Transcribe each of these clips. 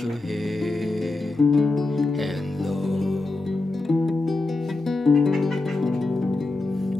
hello.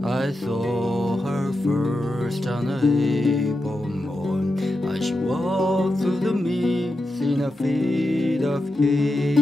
I saw her first on a April morn as she walked through the mist in a field of hay.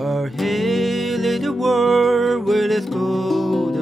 Her hair lit the world with its golden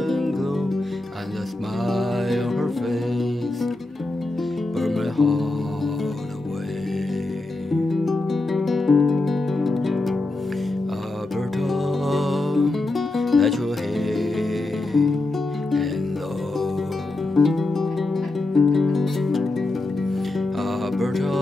Alberta,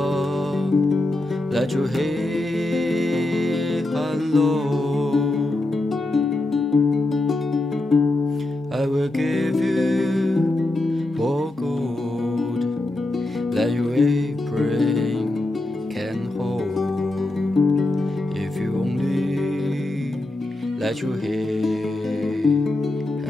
let your hair and love. I will give you for gold that your apron can hold. If you only let your hair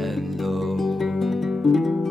and love.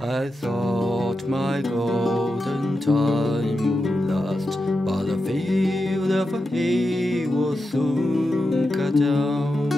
I thought my golden time would last, but the field of hay was soon cut down.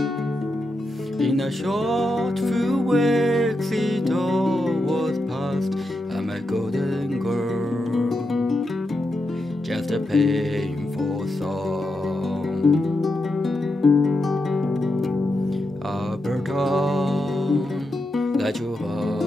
In a short few weeks, it all was past, and my golden girl, just a painful song. Alberta, let you hum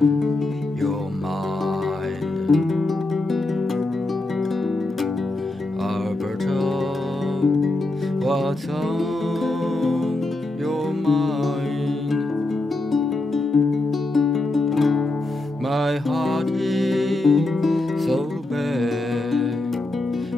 your mind. Alberta, uh, what's on your mind? My heart is so bad,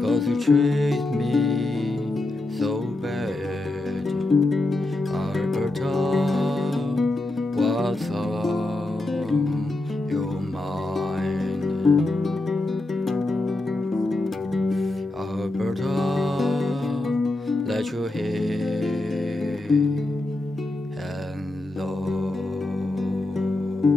cause you treat me Let you hair